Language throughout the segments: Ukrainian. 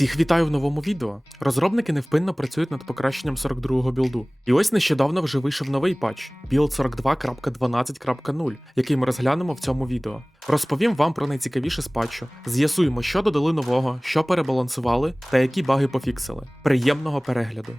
Всіх вітаю в новому відео. Розробники невпинно працюють над покращенням 42-го білду. І ось нещодавно вже вийшов новий патч Build 42.12.0, який ми розглянемо в цьому відео. Розповім вам про найцікавіше з патчу, з'ясуємо, що додали нового, що перебалансували та які баги пофіксили. Приємного перегляду.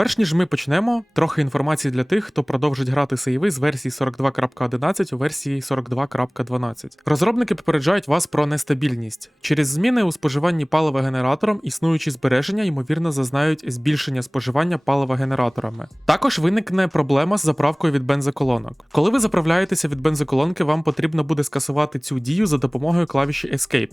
Перш ніж ми почнемо, трохи інформації для тих, хто продовжить грати сейви з версії 42.11 у версії 42.12. Розробники попереджають вас про нестабільність. Через зміни у споживанні палива генератором існуючі збереження ймовірно зазнають збільшення споживання палива генераторами. Також виникне проблема з заправкою від бензоколонок. Коли ви заправляєтеся від бензоколонки, вам потрібно буде скасувати цю дію за допомогою клавіші Escape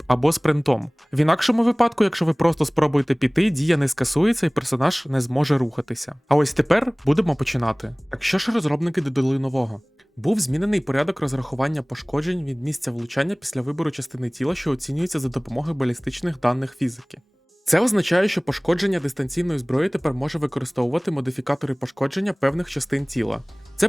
або спринтом. В інакшому випадку, якщо ви просто спробуєте піти, дія не скасується і персонаж не зможе рухатися. А ось тепер будемо починати. Так що ж розробники додали нового? Був змінений порядок розрахування пошкоджень від місця влучання після вибору частини тіла, що оцінюється за допомогою балістичних даних фізики. Це означає, що пошкодження дистанційної зброї тепер може використовувати модифікатори пошкодження певних частин тіла. Це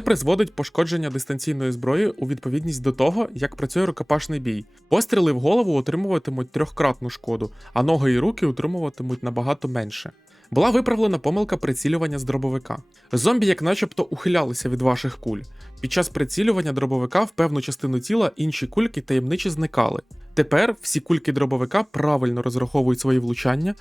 призводить пошкодження дистанційної зброї у відповідність до того, як працює рукопашний бій. Постріли в голову отримуватимуть трьохкратну шкоду, а ноги і руки отримуватимуть набагато менше. Була виправлена помилка прицілювання з дробовика. Зомбі, як начебто, ухилялися від ваших куль. Під час прицілювання дробовика в певну частину тіла інші кульки таємниче зникали. Тепер всі кульки дробовика правильно розраховують свої влучання,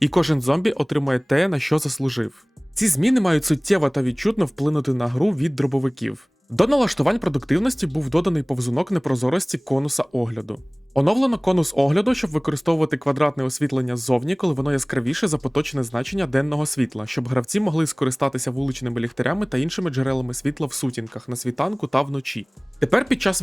і кожен зомбі отримує те, на що заслужив. Ці зміни мають суттєво та відчутно вплинути на гру від дробовиків. До налаштувань продуктивності був доданий повзунок непрозорості конуса огляду. Оновлено конус огляду, щоб використовувати квадратне освітлення ззовні, коли воно яскравіше за поточне значення денного світла, щоб гравці могли скористатися вуличними ліхтарями та іншими джерелами світла в сутінках на світанку та вночі. Тепер під час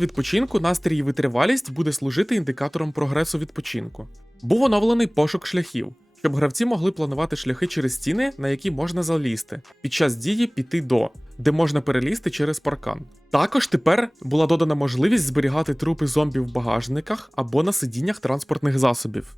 відпочинку настрій і витривалість буде служити індикатором прогресу відпочинку. Був оновлений пошук шляхів. Щоб гравці могли планувати шляхи через стіни, на які можна залізти, під час дії піти до, де можна перелізти через паркан. Також тепер була додана можливість зберігати трупи зомбів в багажниках або на сидіннях транспортних засобів.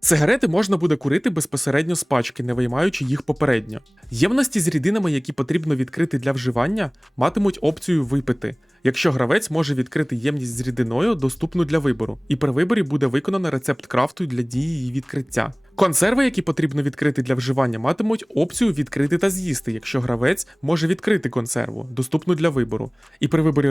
Сигарети можна буде курити безпосередньо з пачки, не виймаючи їх попередньо. Ємності з рідинами, які потрібно відкрити для вживання, матимуть опцію випити, якщо гравець може відкрити ємність з рідиною, доступну для вибору, і при виборі буде виконано рецепт крафту для дії її відкриття. Консерви, які потрібно відкрити для вживання, матимуть опцію відкрити та з'їсти, якщо гравець може відкрити консерву, доступну для вибору, і при виборі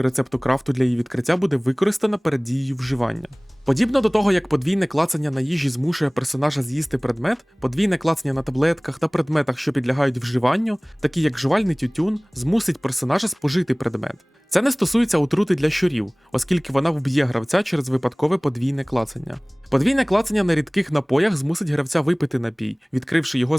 рецепту крафту для її відкриття буде використана перед дією вживання. Подібно до того, як подвійне клацання на їжі змушує персонажа з'їсти предмет, подвійне клацання на таблетках та предметах, що підлягають вживанню, такі як жувальний тютюн, змусить персонажа спожити предмет. Це не стосується отрути для щурів, оскільки вона вб'є гравця через випадкове подвійне клацання. Подвійне клацання на рідких напоях змусить гравця випити напій, відкривши його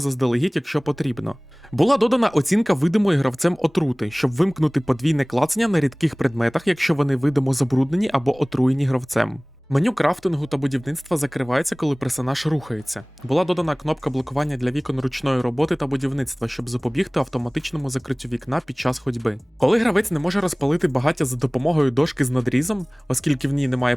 заздалегідь, якщо потрібно. Була додана оцінка видимої гравцем отрути, щоб вимкнути подвійне клацання на рідких предметах, якщо вони видимо забруднені або отруєні гравцем. Меню крафтингу та будівництва закривається, коли персонаж рухається. Була додана кнопка блокування для вікон ручної роботи та будівництва, щоб запобігти автоматичному закриттю вікна під час ходьби. Коли гравець не може розпалити багаття за допомогою дошки з надрізом, оскільки в ній немає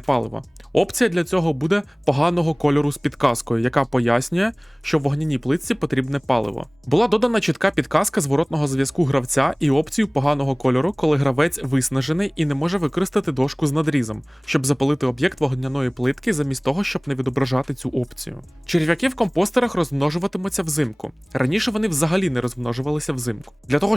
палива, опція для цього буде поганого кольору з підказкою, яка пояснює, що в вогняній плитці потрібне паливо. Була додана чітка підказка зворотного зв'язку гравця і опцію поганого кольору, коли гравець виснажений і не може використати дошку з надрізом, щоб запалити об'єкт вогняної плитки замість того, щоб не відображати цю опцію. Черв'яки в компостерах розмножуватимуться взимку. Раніше вони взагалі не розмножувалися взимку. Для того,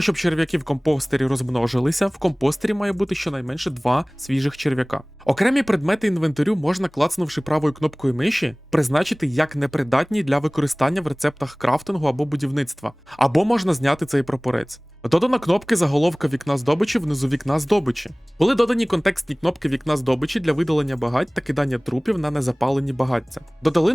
щоб черв'яки в компостері розмножилися, в компостері має бути щонайменше два свіжих черв'яка. Окремі предмети інвентарю можна, клацнувши правою кнопкою миші, призначити як непридатні для використання в рецептах крафтингу або будівництва, або можна зняти цей прапорець. Додана кнопки заголовка вікна здобичі внизу вікна здобичі. Були додані контекстні кнопки вікна здобичі для видалення багать та кидання трупів на незапалені багаття. Додали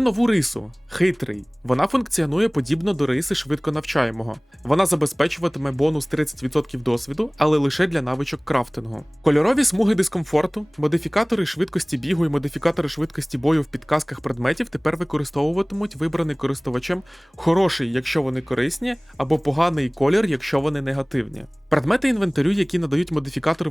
нову рису хитрий. Вона функціонує подібно до риси швидко навчаємого. Вона забезпечуватиме бонус 30% досвіду, але лише для навичок крафтингу. Кольорові смуги дискомфорту, модифікатори швидкості бігу і модифікатори швидкості бою в підказках предметів тепер використовуватимуть вибраний користувачем хороший, якщо вони корисні, або поганий колір, якщо вони негативні. Предмети інвентарю, які надають модифікатор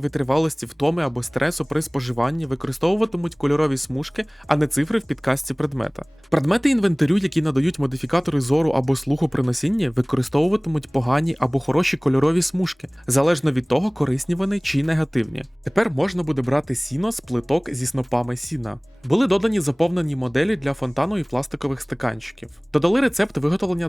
витривалості втоми або стресу при споживанні, використовуватимуть кольорові смужки, а не цифри в підкасті предмета. Предмети інвентарю, які надають модифікатори зору або слуху при носінні, використовуватимуть погані або хороші кольорові смужки, залежно від того, корисні вони чи негативні. Тепер можна буде брати сіно з плиток зі снопами сіна. Були додані заповнені моделі для фонтану і пластикових стаканчиків. Додали рецепт виготовлення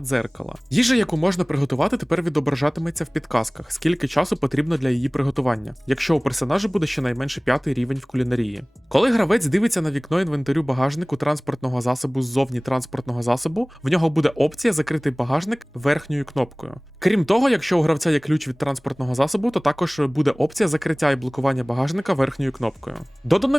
дзеркала. Їжа, яку можна приготувати, тепер відображатиметься в підказках, скільки часу потрібно для її приготування, якщо у персонажа буде щонайменше п'ятий рівень в кулінарії. Коли гравець дивиться на вікно інвентарю багажнику транспортного засобу ззовні транспортного засобу, в нього буде опція закрити багажник верхньою кнопкою. Крім того, якщо у гравця є ключ від транспортного засобу, то також буде опція закриття і блокування багажника верхньою кнопкою. Додано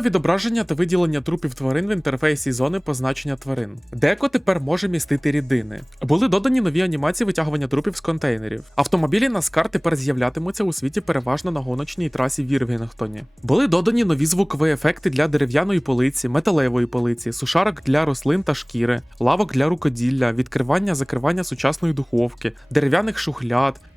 відображення та виділення трупів тварин в інтерфейсі зони позначення тварин. Деко тепер може містити рідини. Були додані нові анімації витягування трупів з контейнерів. Автомобілі Наскар тепер з'являтимуться у світі переважно на гоночній трасі в Вірвінгтоні. Були додані нові звукові ефекти для дерев'яної полиці, металевої полиці, сушарок для рослин та шкіри, лавок для рукоділля, відкривання закривання сучасної духовки, дерев'яних шухляд,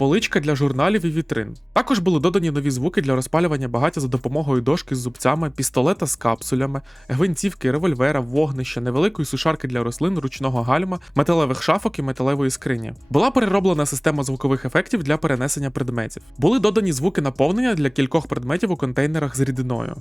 поличка для журналів і вітрин. Також були додані нові звуки для розпалювання багаття за допомогою дошки з зубцями, пістолета з капсулями, гвинтівки, револьвера, вогнища, невеликої сушарки для рослин, ручного гальма, металевих шафок і металевої скрині. Була перероблена система звукових ефектів для перенесення предметів. Були додані звуки наповнення для кількох предметів у контейнерах з рідиною.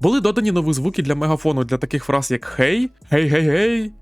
Були додані нові звуки для мегафону для таких фраз, як хей, гей, гей,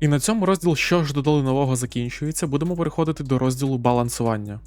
І на цьому розділ, що ж додали нового, закінчується. Будемо переходити до розділу балансування.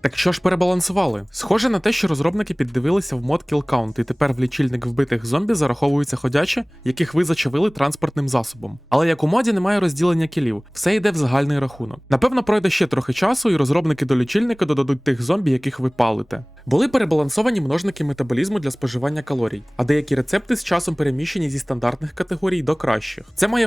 Так що ж перебалансували? Схоже на те, що розробники піддивилися в мод Kill Count, і тепер в лічильник вбитих зомбі зараховуються ходячі, яких ви зачавили транспортним засобом. Але як у моді немає розділення кілів, все йде в загальний рахунок. Напевно, пройде ще трохи часу, і розробники до лічильника додадуть тих зомбі, яких ви палите. Були перебалансовані множники метаболізму для споживання калорій, а деякі рецепти з часом переміщені зі стандартних категорій до кращих. Це має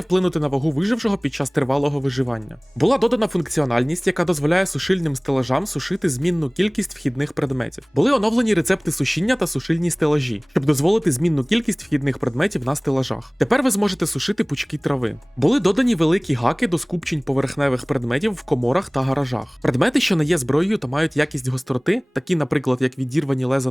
вплинути на вагу вижившого під час тривалого виживання. Була додана функціональність, яка дозволяє сушильним стелажам сушити змінну кількість вхідних предметів. Були оновлені рецепти сушіння та сушильні стелажі, щоб дозволити змінну кількість вхідних предметів на стелажах. Тепер ви зможете сушити пучки трави. Були додані великі гаки до скупчень поверхневих предметів в коморах та гаражах. Предмети, що не є зброєю та мають якість гостроти, такі, наприклад, як відірвані леза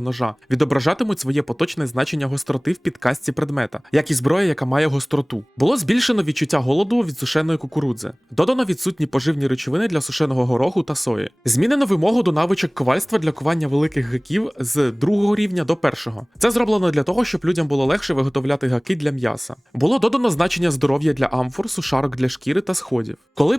ножа, відображатимуть своє поточне значення гостроти в підкастці предмета, як і зброя, яка має гостроту. Було збільшено відчуття голоду від сушеної кукурудзи. Додано відсутні поживні речовини для сушеного гороху та сої. Змінено вимогу до навичок ковальства для кування великих гаків з другого рівня до першого. Це зроблено для того, щоб людям було легше виготовляти гаки для м'яса. Було додано значення здоров'я для амфор, сушарок для шкіри та сходів. Коли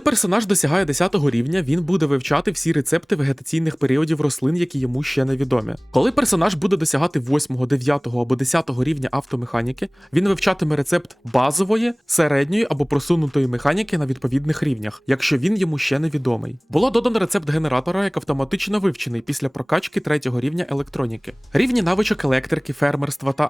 персонаж досягає 10 рівня, він буде вивчати всі рецепти вегетаційних періодів рослин, які йому ще невідомі. Коли персонаж буде досягати 8, 9 або 10 рівня автомеханіки, він вивчатиме рецепт базової, середньої або просунутої механіки на відповідних рівнях, якщо він йому ще невідомий. Було додано рецепт генератора, як автоматично вивчений після прокачки 3 рівня електроніки. Рівні навичок електрики, фермерства та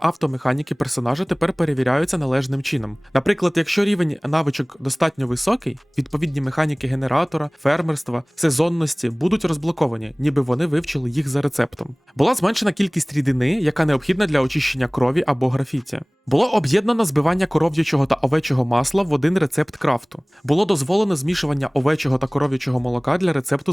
автомеханіки персонажа тепер перевіряються належним чином. Наприклад, якщо рівень навичок достатньо високий, відповідні механіки генератора, фермерства, сезонності будуть розблоковані, ніби вони вивчили їх за рецептом. Була зменшена кількість рідини, яка необхідна для очищення крові або графіті. Було об'єднано збивання коров'ячого та овечого масла в один рецепт крафту. Було дозволено змішування овечого та коров'ячого молока для рецепту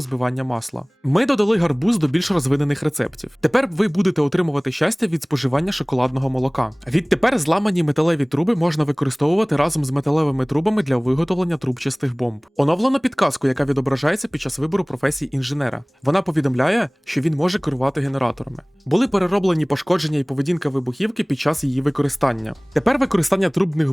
збивання масла. Ми додали гарбуз до більш розвинених рецептів. Тепер ви будете отримувати щастя від споживання шоколадного молока. Відтепер зламані металеві труби можна використовувати разом з металевими трубами для виготовлення трубчастих бомб. Оновлено підказку, яка відображається під час вибору професії інженера. Вона повідомляє, що він може керувати генераторами. Були перероблені пошкодження і поведінка вибухівки під час її використання. Тепер використання трубних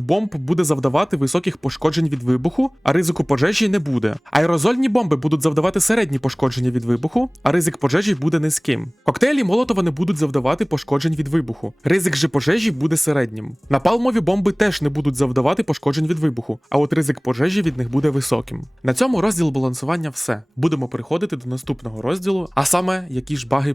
бомб буде завдавати високих пошкоджень від вибуху, а ризику пожежі не буде. Аерозольні бомби будуть завдавати середні пошкодження від вибуху, а ризик пожежі буде низьким. Коктейлі Молотова не будуть завдавати пошкоджень від вибуху. Ризик же пожежі буде середнім. Напалмові бомби теж не будуть завдавати пошкоджень від вибуху, а от ризик пожежі від них буде високим. На цьому розділ балансування все. Будемо переходити до наступного розділу, а саме які ж баги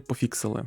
пофіксили.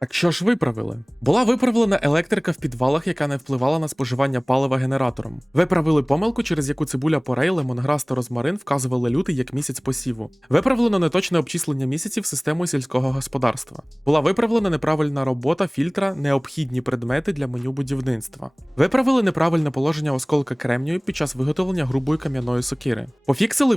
Так що ж виправили? Була виправлена електрика в підвалах, яка не впливала на споживання палива генератором. Виправили помилку, через яку цибуля порей, лемонграс та розмарин вказували лютий як місяць посіву. Виправлено неточне обчислення місяців системою сільського господарства. Була виправлена неправильна робота фільтра необхідні предмети для меню будівництва. Виправили неправильне положення осколка кремнію під час виготовлення грубої кам'яної сокири. Пофіксили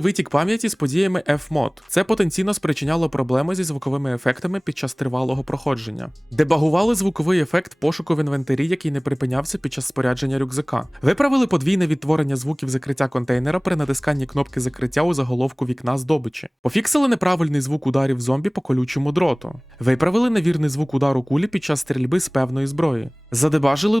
витік пам'яті з подіями F-Mod. Це потенційно спричиняло проблеми зі звуковими ефектами під час тривалого проходження. Дебагували звуковий ефект пошуку в інвентарі, який не припинявся під час спорядження рюкзака. Виправили подвійне відтворення звуків закриття контейнера при натисканні кнопки закриття у заголовку вікна здобичі. Пофіксили неправильний звук ударів зомбі по колючому дроту. Виправили невірний звук удару кулі під час стрільби з певної зброї. Задебажили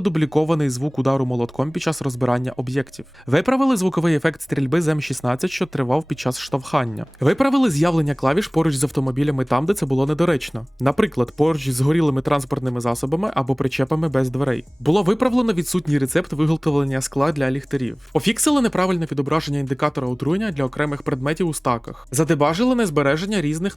дублікований звук удару молотком під час розбирання об'єктів. Виправили звуковий ефект стрільби з М16, що тривав під час штовхання. Виправили з'явлення клавіш поруч з автомобілями там, де це було недоречно. Наприклад, поруч з горілими транспортними засобами або причепами без дверей. Було виправлено відсутній рецепт виготовлення скла для ліхтарів. Пофіксили неправильне відображення індикатора отруєння для окремих предметів у стаках. Задебажили незбереження різних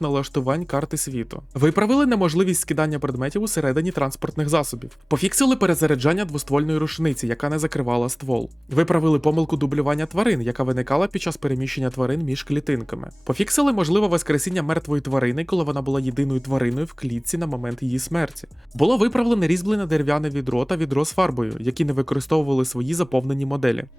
налаштувань карти світу. Виправили неможливість скидання предметів усередині транспортних засобів. Пофіксили перезаряджання двоствольної рушниці, яка не закривала ствол. Виправили помилку дублювання тварин, яка виникала під час переміщення тварин між клітинками. Пофіксили можливе воскресіння мертвої тварини, коли вона була єдиною твариною в клітці на момент її смерті. Було виправлене різьблене дерев'яне відро та відро з фарбою, які не використовували свої заповнені моделі.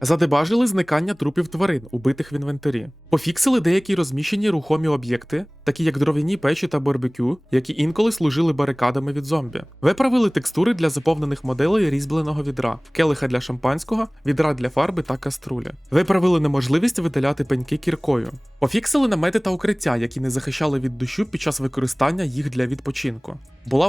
Задебажили зникання трупів тварин, убитих в інвентарі. Пофіксили деякі розміщені рухомі об'єкти, такі як дров'яні печі та барбекю, які інколи служили барикадами від зомбі. Виправили текстури для заповнених моделей різьбленого відра, келиха для шампанського, відра для фарби та каструлі. Виправили неможливість видаляти пеньки кіркою. Пофіксили намети та укриття, які не захищали від дощу під час використання їх для відпочинку. Була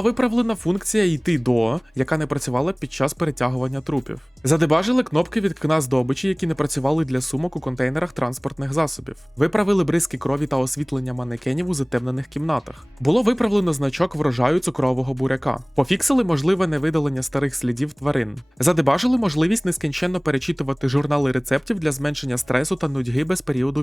виправлена функція йти до, яка не працювала під час перетягування трупів. Задебажили кнопки від кна здобичі, які не працювали для сумок у контейнерах транспортних засобів. Виправили бризки крові та освітлення манекенів у затемнених кімнатах. Було виправлено значок врожаю цукрового буряка. Пофіксили можливе невидалення старих слідів тварин. Задебажили можливість нескінченно перечитувати журнали рецептів для зменшення стресу та нудьги без періоду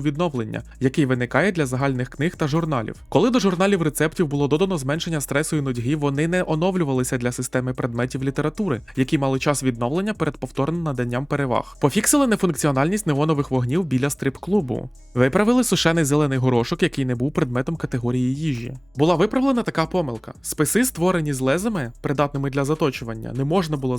відновлення, який виникає для загальних книг та журналів. Коли до журналів рецептів було додано зменшення стресу і нудьги, вони не оновлювалися для системи предметів літератури, які мали час відновлення перед повторним наданням переваг. Пофіксили нефункціональність неонових вогнів біля стрип-клубу. Виправили сушений зелений горошок, який не був предметом категорії їжі. Була виправлена така помилка: списи, створені з лезами, придатними для заточування, не можна було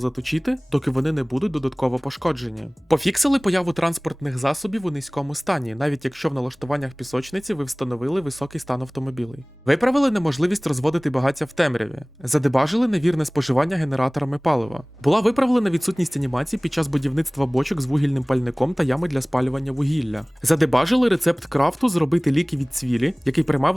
заточити, доки вони не будуть додатково пошкоджені. Пофіксили появу транспортних засобів у низькому стані, навіть якщо в налаштуваннях пісочниці ви встановили високий стан автомобілей. Виправили неможливість розводити багаття в темряві, задебажили невірне споживання генераторами палива. Була виправлена відсутність анімацій під час будівництва бочок з вугільним пальником та ями для спалювання вугілля. Задебажили рецепт крафту зробити ліки від цвілі, який приймав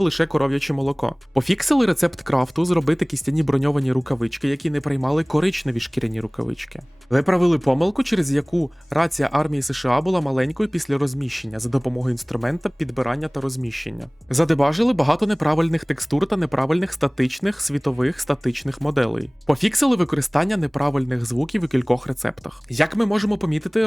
лише коров'яче молоко. Пофіксили рецепт крафту зробити кістяні броньовані рукавички, які не приймали коричневі шкіряні рукавички. Виправили помилку, через яку рація армії США була маленькою після розміщення за допомогою інструмента підбирання та розміщення. Задебажили багато неправильних текстур та неправильних статичних світових статичних моделей. Пофіксили використання неправильних звуків у кількох рецептах. Як ми можемо помітити,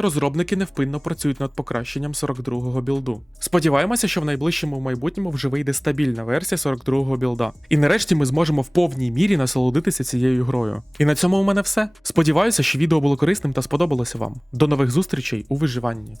розробники невпинно працюють над покращенням 42-го білду. Сподіваємося, що в найближчому майбутньому вже вийде стабільна версія 42-го білда. І нарешті ми зможемо в повній мірі насолодитися цією грою. І на цьому у мене все. Сподіваюся, що відео було корисним та сподобалося вам. До нових зустрічей у виживанні.